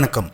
வணக்கம்.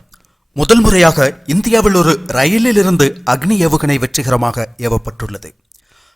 முதல் முறையாக இந்தியாவில் ஒரு ரயிலிலிருந்து அக்னி ஏவுகணை வெற்றிகரமாக ஏவப்பட்டுள்ளது.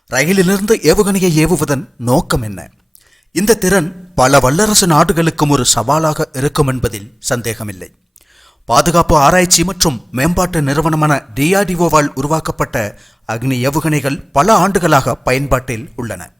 ரயிலிலிருந்து ஏவுகணையை ஏவுவதன் நோக்கம் என்ன? இந்த திறன் பல வல்லரசு நாடுகளுக்கும் ஒரு சவாலாக இருக்கும் என்பதில் சந்தேகமில்லை. பாதுகாப்பு ஆராய்ச்சி மற்றும் மேம்பாட்டு நிறுவனமான டிஆர்டிஓவால் உருவாக்கப்பட்ட அக்னி ஏவுகணைகள் பல ஆண்டுகளாக பயன்பாட்டில் உள்ளன.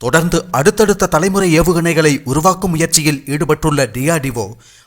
தொடர்ந்து அடுத்தடுத்த தலைமுறை ஏவுகணைகளை உருவாக்கும் முயற்சியில் ஈடுபட்டுள்ள டிஆர்டிஓ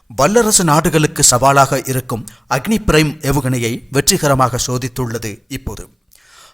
வல்லரசு நாடுகளுக்கு சவாலாக இருக்கும் அக்னி பிரைம் ஏவுகணையை வெற்றிகரமாக சோதித்துள்ளது இப்போது.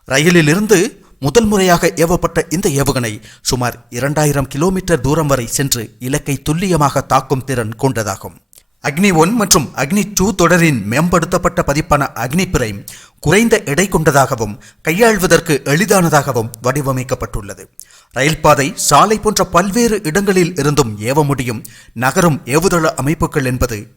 ரயிலிலிருந்து முதல் முறையாக ஏவப்பட்ட இந்த ஏவுகணை சுமார் இரண்டாயிரம் கிலோமீட்டர் தூரம் வரை சென்று இலக்கை துல்லியமாக தாக்கும் திறன் கொண்டதாகும். அக்னி ஒன் மற்றும் அக்னி டூ தொடரின் மேம்படுத்தப்பட்ட பதிப்பான அக்னி பிரைம் குறைந்த எடை கொண்டதாகவும் கையாள்வதற்கு எளிதானதாகவும் வடிவமைக்கப்பட்டுள்ளது. ரயில் பாதை சாலை போன்ற பல்வேறு இடங்களில் இருந்தும் ஏவ முடியும். நகரும் ஏவுதள அமைப்புகள் என்பது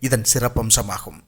இதன் சிறப்பம்சமாகும்.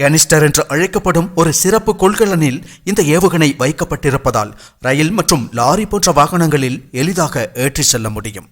கேனிஸ்டர் என்று அழைக்கப்படும் ஒரு சிறப்பு கொள்கலனில் இந்த ஏவுகணை வைக்கப்பட்டிருப்பதால் ரயில் மற்றும் லாரி போன்ற வாகனங்களில் எளிதாக ஏற்றிச் செல்ல முடியும்.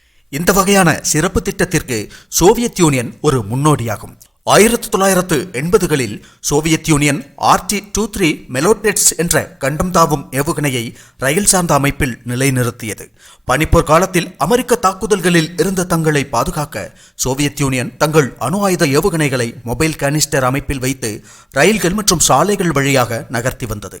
இந்த வகையான சிறப்பு திட்டத்திற்கு சோவியத் யூனியன் ஒரு முன்னோடியாகும். ஆயிரத்தி தொள்ளாயிரத்து எண்பதுகளில் Soviet union RT two three Molodets என்ற கண்டம் தாவும் ஏவுகணையை ரயில் சார்ந்த அமைப்பில் நிலைநிறுத்தியது. பனிப்போர் காலத்தில் அமெரிக்க தாக்குதல்களில் இருந்த தங்களை பாதுகாக்க சோவியத் யூனியன் தங்கள் அணு ஆயுத ஏவுகணைகளை மொபைல் கேனிஸ்டர் அமைப்பில் வைத்து ரயில்கள் மற்றும் சாலைகள் வழியாக நகர்த்தி வந்தது.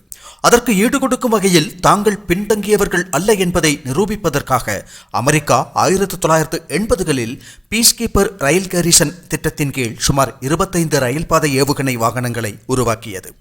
அதற்கு ஈடுகொடுக்கும் வகையில் தாங்கள் பின்தங்கியவர்கள் அல்ல என்பதை நிரூபிப்பதற்காக அமெரிக்கா ஆயிரத்தி தொள்ளாயிரத்து எண்பதுகளில் பீஸ் கீப்பர் ரயில் கேரிசன் திட்டத்தின் கீழ் சுமார் இருபத்தைந்து ரயில் பாதை ஏவுகணை வாகனங்களை உருவாக்கியது.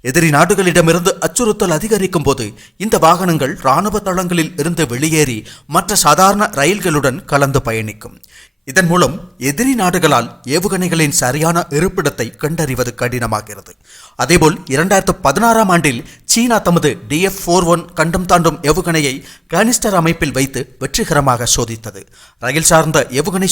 எதிரி நாடுகளிடமிருந்து அச்சுறுத்தல் அதிகரிக்கும் போது இந்த வாகனங்கள் இராணுவ தளங்களில் இருந்து வெளியேறி மற்ற சாதாரண ரயில்களுடன் கலந்து பயணிக்கும். இதன் மூலம் எதிரி நாடுகளால் ஏவுகணைகளின் சரியான இருப்பிடத்தை கண்டறிவது கடினமாகிறது. அதேபோல் இரண்டாயிரத்து பதினாறாம் ஆண்டில் சீனா தமது டிஎஃப் ஃபோர் ஒன் கண்டம் தாண்டும் ஏவுகணையை கானிஸ்டர் அமைப்பில் வைத்து வெற்றிகரமாக சோதித்தது. ரயில் சார்ந்த ஏவுகணை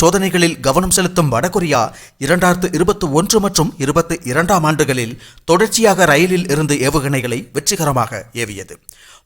சோதனைகளில் கவனம் செலுத்தும் வடகொரியா இரண்டாயிரத்து இருபத்தி ஒன்று மற்றும் இருபத்தி இரண்டாம் ஆண்டுகளில் தொடர்ச்சியாக ரயிலில் இருந்து ஏவுகணைகளை வெற்றிகரமாக ஏவியது.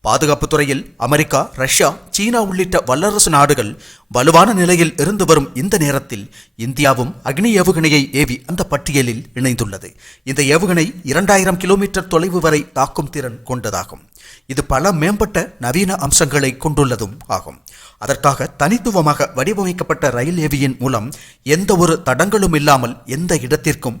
பாதுகாப்பு துறையில் அமெரிக்கா ரஷ்யா சீனா உள்ளிட்ட வல்லரசு நாடுகள் வலுவான நிலையில் இருந்து வரும் இந்த நேரத்தில் இந்தியாவும் அக்னி ஏவுகணையை ஏவி அந்த பட்டியலில் இணைந்துள்ளது. இந்த ஏவுகணை இரண்டாயிரம் கிலோமீட்டர் தொலைவு வரை தாக்கும் திறன் கொண்டதாகும் இது பல மேம்பட்ட நவீன அம்சங்களை கொண்டுள்ளதும் ஆகும். அதற்காக தனித்துவமாக வடிவமைக்கப்பட்ட ரயில் ஏவியின் மூலம் எந்த ஒரு தடங்களும் இல்லாமல் எந்த இடத்திற்கும்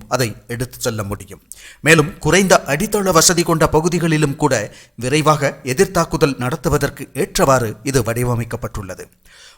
அதை எடுத்து செல்ல முடியும். மேலும் குறைந்த அடித்தள வசதி கொண்ட பகுதிகளிலும் கூட விரைவாக எதிர்த்தாக்குதல் நடத்துவதற்கு ஏற்றவாறு இது வடிவமைக்கப்பட்டுள்ளது.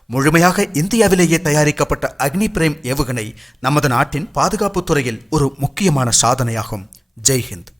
முழுமையாக இந்தியாவிலேயே தயாரிக்கப்பட்ட அக்னி பிரேம் ஏவுகணை நமது நாட்டின் பாதுகாப்பு துறையில் ஒரு முக்கியமான சாதனையாகும். ஜெய்ஹிந்த்.